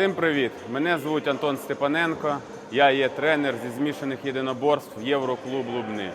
Всім привіт! Мене звуть Антон Степаненко. Я є тренер зі змішаних єдиноборств Євроклуб Лубни.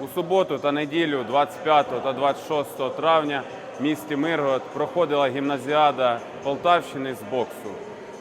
У суботу та неділю, 25 та 26 травня, в місті Миргород проходила гімназіада Полтавщини з боксу,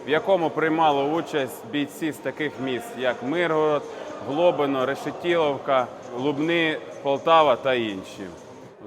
в якому приймали участь бійці з таких міст, як Миргород, Глобино, Решетіловка, Лубни, Полтава та інші.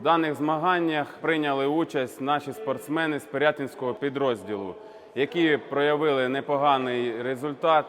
В даних змаганнях прийняли участь наші спортсмени з Пирятинського підрозділу, які проявили непоганий результат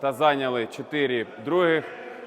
та зайняли 4 других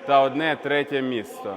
та одне третє місто.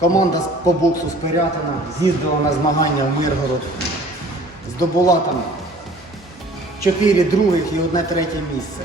Команда по боксу з Пирятина з'їздила на змагання в Миргород. Здобула там 4 других і одне третє місце.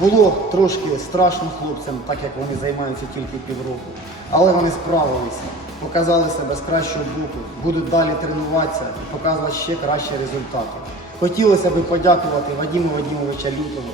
Було трошки страшно хлопцям, так як вони займаються тільки півроку. Але вони справилися, показали себе з кращого боку, будуть далі тренуватися і показувати ще кращі результати. Хотілося б подякувати Вадиму Вадимовича Лютого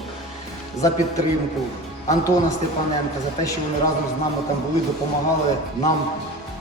за підтримку, Антона Степаненка за те, що вони разом з нами там були, допомагали нам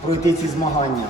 пройти ці змагання.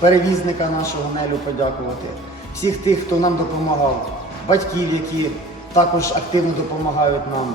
Перевізника нашого Нелю подякувати, всіх тих, хто нам допомагав, батьків, які також активно допомагають нам.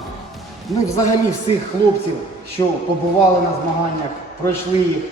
Ну і взагалі всіх хлопців, що побували на змаганнях, пройшли їх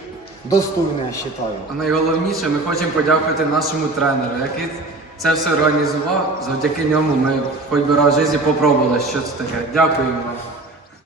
достойно, я вважаю. А найголовніше, ми хочемо подякувати нашому тренеру, який це все організував. Завдяки ньому ми хоч би раз в житті попробували, що це таке. Дякуємо.